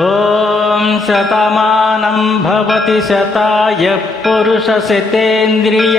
ॐ शतमानं भवति शताय पुरुषशतेन्द्रिय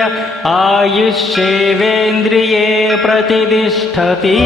आयुष्येवेन्द्रिये प्रतितिष्ठति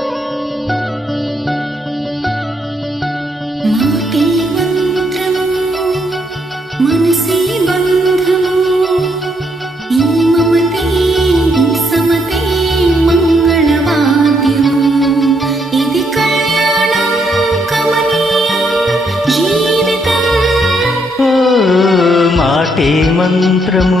మాటే మంత్రము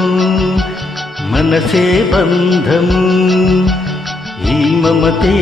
మనసే బంధము. ఈ మమతే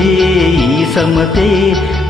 ఈ సమతే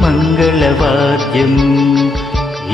మంగళవాద్యము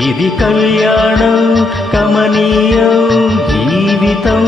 ఇది కళ్యాణం కమనీయం జీవితం.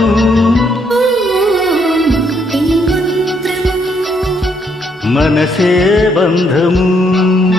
మనసే బంధము.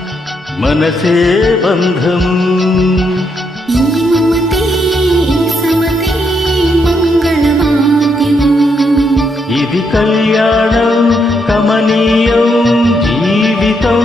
మనసే బంధము ఇది కళ్యాణం కమనీయం జీవితం.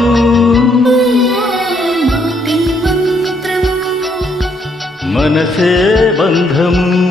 మనసే బంధము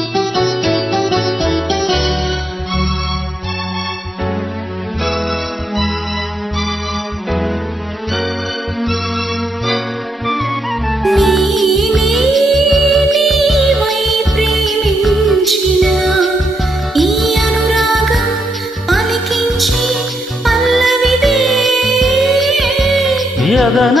ಯದನ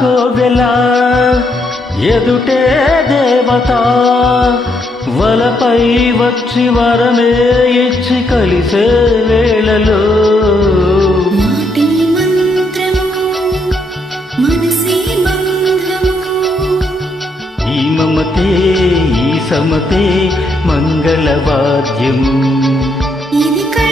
ಕೋವೆಲ ಎದುಟೇ ದೇವತಾ వలపై వచ్చి వరమే ఇచ్చి కలిసే వేళలో. ఈ మమతే ఈ సమతే మంగళవాద్యం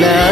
love.